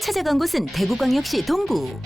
오늘 찾아간 곳은 대구광역시 동구.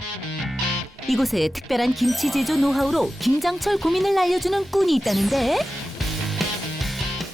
이곳에 특별한 김치 제조 노하우로 김장철 고민을 알려주는 꾼이 있다는데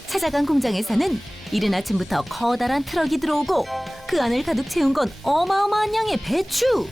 찾아간 공장에서는 이른 아침부터 커다란 트럭이 들어오고 그 안을 가득 채운 건 어마어마한 양의 배추.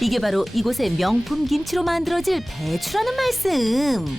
이게 바로 이곳의 명품 김치로 만들어질 배추라는 말씀.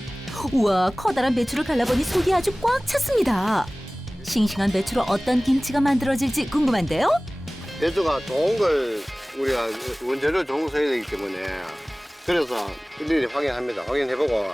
우와, 커다란 배추를 갈라보니 속이 아주 꽉 찼습니다. 싱싱한 배추로 어떤 김치가 만들어질지 궁금한데요? 배추가 좋은 걸 우리가 원재료 좋은 거 써야 되기 때문에 그래서 일일이 확인합니다. 확인해보고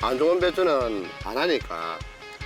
안 좋은 배추는 안 하니까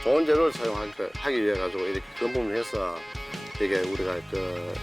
좋은 재료를 사용하기 위해 가지고 이렇게 검품을 해서 이게 우리가 그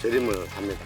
절임을 합니다.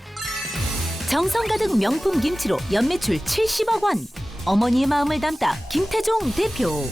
정성 가득 명품 김치로 연매출 70억 원. 어머니의 마음을 담다 김태종 대표.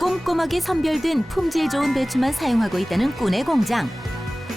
꼼꼼하게 선별된 품질 좋은 배추만 사용하고 있다는 꾼의 공장.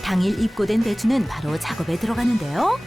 당일 입고된 배추는 바로 작업에 들어가는데요.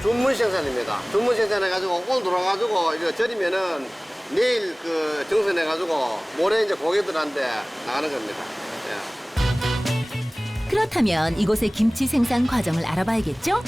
주문 생산입니다. 주문 생산해가지고 오늘 들어가지고 이거 절이면은 내일 그 정선해가지고 모레 이제 고객들한테 나가는 겁니다. 예. 그렇다면 이곳의 김치 생산 과정을 알아봐야겠죠?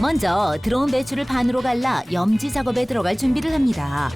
먼저 들어온 배추를 반으로 갈라 염지 작업에 들어갈 준비를 합니다.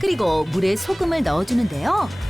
그리고 물에 소금을 넣어주는데요.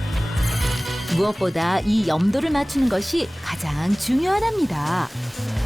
무엇보다 이 염도를 맞추는 것이 가장 중요하답니다.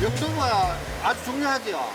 염도가 아주 중요하죠.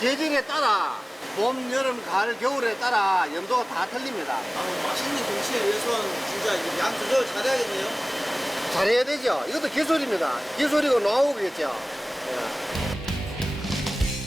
계절에 따라 봄, 여름, 가을, 겨울에 따라 염도가 다 틀립니다. 아, 맛있는 김치에 위해서는 진짜 이양 조절 잘해야겠네요. 잘해야 되죠. 이것도 기술입니다. 기술이고 노하우겠죠.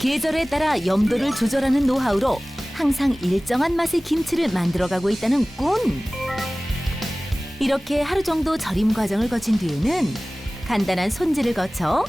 계절에 따라 염도를 조절하는 노하우로 항상 일정한 맛의 김치를 만들어가고 있다는 꾼. 이렇게 하루 정도 절임 과정을 거친 뒤에는 간단한 손질을 거쳐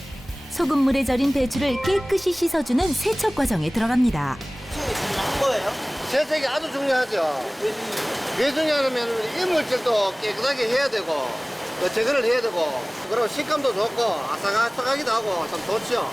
소금물에 절인 배추를 깨끗이 씻어주는 세척 과정에 들어갑니다. 중요한 거예요. 세척이 아주 중요하죠. 왜 중요하냐면 이물질도 깨끗하게 해야 되고 또 제거를 해야 되고 그리고 식감도 좋고 아삭아삭하기도 하고 참 좋죠.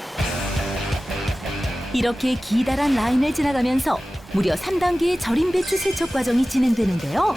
이렇게 기다란 라인을 지나가면서 무려 3단계의 절임 배추 세척 과정이 진행되는데요.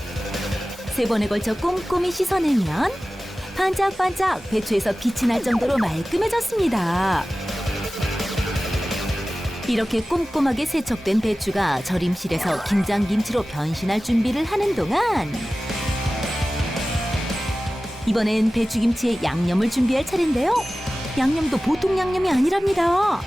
세 번에 걸쳐 꼼꼼히 씻어내면 반짝반짝 배추에서 빛이 날 정도로 말끔해졌습니다. 이렇게 꼼꼼하게 세척된 배추가 절임실에서 김장김치로 변신할 준비를 하는 동안 이번엔 배추김치에 양념을 준비할 차례인데요. 양념도 보통 양념이 아니랍니다.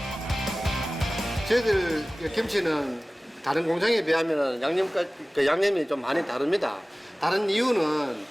저희들 김치는 다른 공장에 비하면 양념 그 양념이 좀 많이 다릅니다. 다른 이유는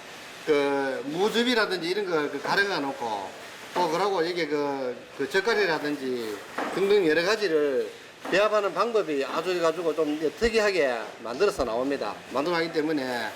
그 무즙이라든지 이런 거그 가려가 놓고 또 그러고 이게 그, 그 젓갈이라든지 등등 여러 가지를 배합하는 방법이 아주 가지고 좀 특이하게 만들어서 나옵니다. 만들어가기 때문에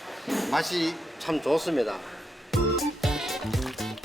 맛이 참 좋습니다.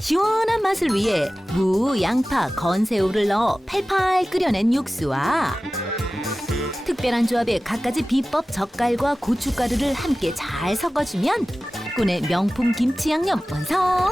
시원한 맛을 위해 무, 양파, 건새우를 넣어 팔팔 끓여낸 육수와 특별한 조합의 갖가지 비법 젓갈과 고춧가루를 함께 잘 섞어주면 꾼의 명품 김치 양념 완성!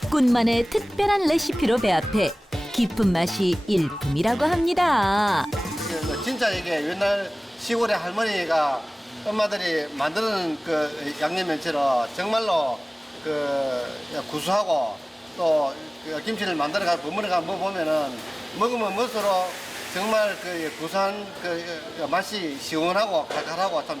꾼만의 특별한 레시피로 배합해 깊은 맛이 일품이라고 합니다. 그 진짜 이게 옛날 시골의 할머니가 엄마들이 만드는 그 양념 면체로 정말로 그 구수하고 또 그 김치를 만들어 가 버무려 가 먹어보면은 먹으면 먹을수록 정말 그 구수한 그, 그 맛이 시원하고 칼칼하고 참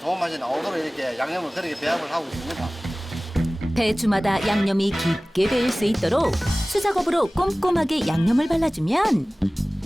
좋은 맛이 나오도록 이렇게 양념을 그렇게 배합을 하고 있습니다. 배추마다 양념이 깊게 배일 수 있도록 수작업으로 꼼꼼하게 양념을 발라주면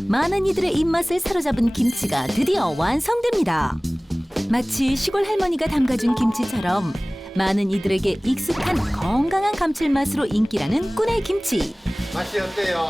많은 이들의 입맛을 사로잡은 김치가 드디어 완성됩니다. 마치 시골 할머니가 담가준 김치처럼 많은 이들에게 익숙한 건강한 감칠맛으로 인기라는 꾼의 김치. 맛이 어때요?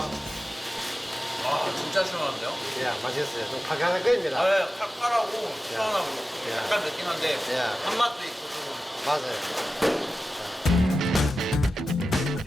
아, 진짜 시원한데요? 예, 맛있어요. 좀 겁니다. 아, 네, 칼칼하고 시원하고 예. 약간 맵긴 한데 예, 단맛도 있고 좀 맞아요.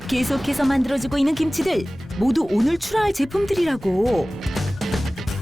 계속해서 만들어지고 있는 김치들 모두 오늘 출하할 제품들이라고.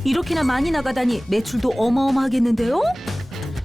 이렇게나 많이 나가다니 매출도 어마어마하겠는데요?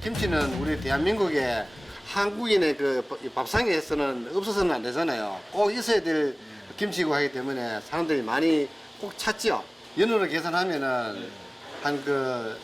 김치는 우리 대한민국의 한국인의 그 밥상에서는 없어서는 안 되잖아요. 꼭 있어야 될 김치고 하기 때문에 사람들이 많이 꼭 찾죠. 연으로 계산하면은 한 그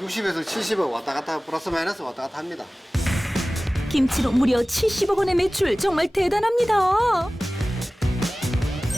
60에서 70억 왔다 갔다 플러스 마이너스 왔다 갔다 합니다. 김치로 무려 70억 원의 매출 정말 대단합니다.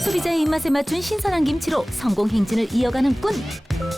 소비자의 입맛에 맞춘 신선한 김치로 성공 행진을 이어가는 꾼.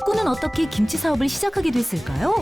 꾼은 어떻게 김치 사업을 시작하게 됐을까요?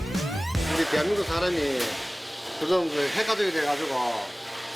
우리 대한민국 사람이 요즘 그 핵가족이 돼가지고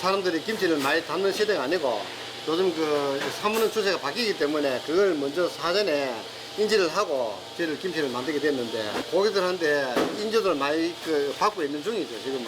사람들이 김치를 많이 담는 시대가 아니고 요즘 그 사무는 추세가 바뀌기 때문에 그걸 먼저 사전에 인지를 하고 저희를 김치를 만들게 됐는데 고객들한테 인지도를 많이 그 받고 있는 중이죠 지금은.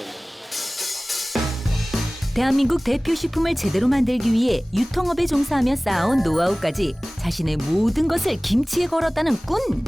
대한민국 대표 식품을 제대로 만들기 위해 유통업에 종사하며 쌓아온 노하우까지 자신의 모든 것을 김치에 걸었다는 꾼.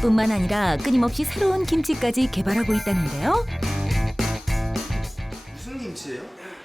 뿐만 아니라 끊임없이 새로운 김치까지 개발하고 있다는데요. 김치예요?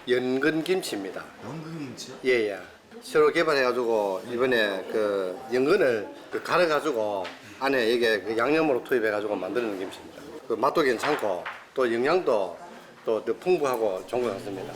연근 김치입니다. 연근 김치요? 예 예. 새로 개발해가지고 이번에 그 연근을 그 갈아가지고 안에 이게 그 양념으로 투입해가지고 만드는 김치입니다. 그 맛도 괜찮고 또 영양도 또, 더 풍부하고 좋은 것 같습니다.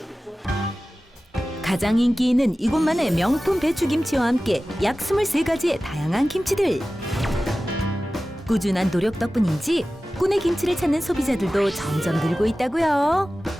가장 인기 있는 이곳만의 명품 배추김치와 함께 약 23가지의 다양한 김치들. 꾸준한 노력 덕분인지 꾼의 김치를 찾는 소비자들도 점점 늘고 있다고요.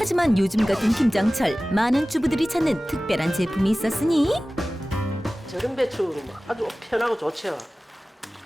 하지만 요즘 같은 김장철 많은 주부들이 찾는 특별한 제품이 있었으니 절임 배추 아주 편하고 좋죠.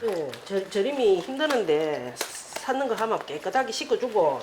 예, 절, 절임이 힘드는데 샀는 거 하면 깨끗하게 씻어주고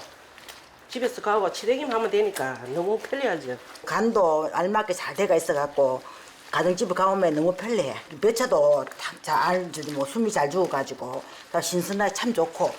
집에서 가고 치대기만 하면 되니까 너무 편리하죠. 간도 알맞게 잘 돼가 있어갖고 가정집에 가보면 너무 편리해. 배차도 잘 주고 뭐 숨이 잘 죽어가지고 다 신선하게 참 좋고.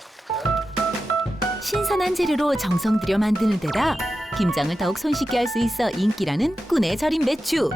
신선한 재료로 정성 들여 만드는 데다 김장을 더욱 손쉽게 할 수 있어 인기라는 꾼의 절임 배추.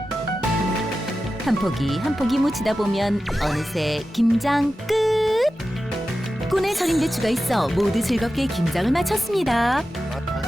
한 포기 한 포기 무치다 보면 어느새 김장 끝. 꾼의 절임 배추가 있어 모두 즐겁게 김장을 마쳤습니다.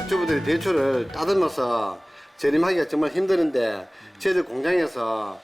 주부들이 대추를 따듬어서 절임하기가 정말 힘드는데 저희들 공장에서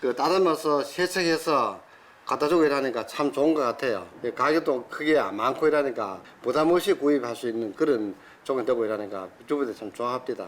그 따듬어서 세척해서 갖다 주고 이러니까 참 좋은 것 같아요. 가격도 크게 많고 이러니까 부담 없이 구입할 수 있는 그런 조건 되고 이러니까 주부들 참 좋아합니다.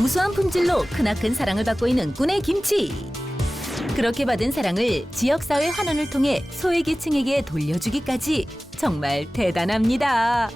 우수한 품질로 크나큰 사랑을 받고 있는 꾼의 김치. 그렇게 받은 사랑을 지역사회 환원을 통해 소외계층에게 돌려주기까지 정말 대단합니다.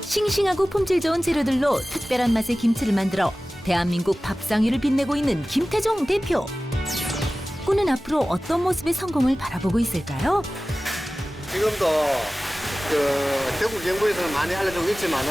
싱싱하고 품질 좋은 재료들로 특별한 맛의 김치를 만들어 대한민국 밥상 위를 빛내고 있는 김태종 대표. 꾼은 앞으로 어떤 모습의 성공을 바라보고 있을까요? 지금도 그 대구 경북에서는 많이 알려지고 있지만은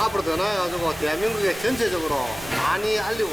앞으로 더 나아가지고 대한민국에 전체적으로 많이 알리고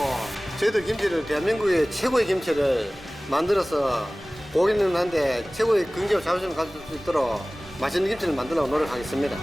저희들 김치를 대한민국의 최고의 김치를 만들어서 고객님한테 최고의 긍지와 자부심을 가질 수 있도록 맛있는 김치를 만들려고 노력하겠습니다.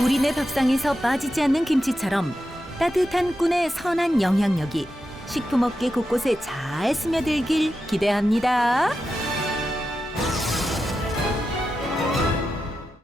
우리네 밥상에서 빠지지 않는 김치처럼 따뜻한 꾼의 선한 영향력이 식품업계 곳곳에 잘 스며들길 기대합니다.